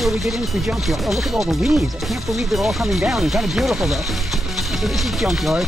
where we get into the junkyard. Oh, look at all the leaves. I can't believe they're all coming down. It's kind of beautiful though. So this is junkyard.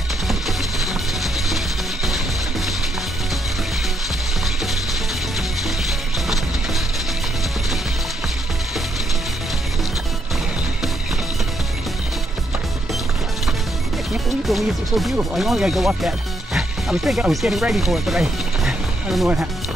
I can't believe the leaves are so beautiful. I only gotta go up that. I was thinking I was getting ready for it, but I, I don't know what happened.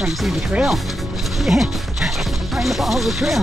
Trying to see the trail. Yeah, trying to follow the trail.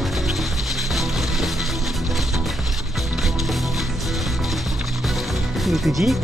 Here's the Jeep,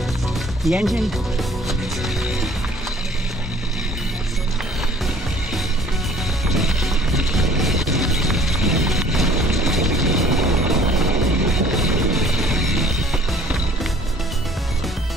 the engine.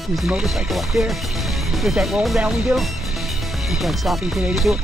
There's the motorcycle up there. There's that roll down we do. It's like stopping today to do it.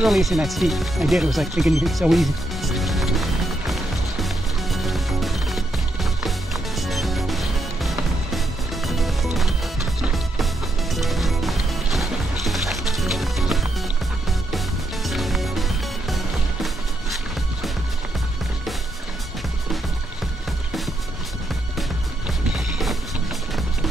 Really isn't that steep. I did, it was like it's so easy.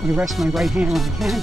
Gonna rest my right hand when I can.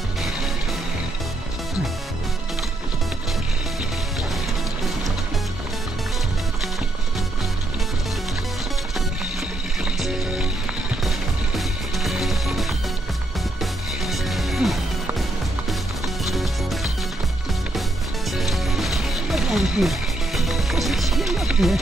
Here.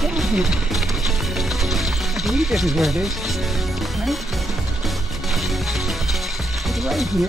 Down here. I believe this is where it is. Right here.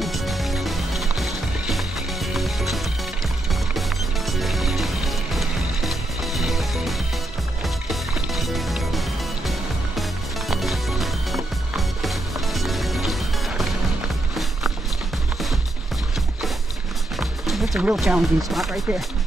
That's a real challenging spot right there.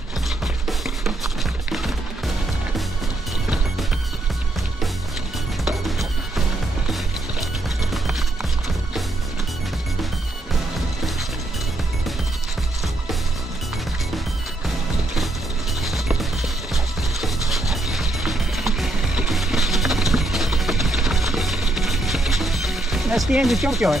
That's the end of junkyard,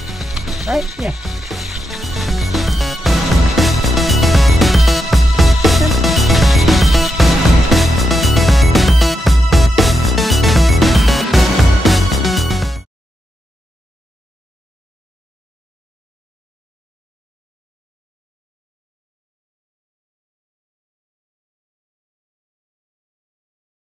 right? Yeah.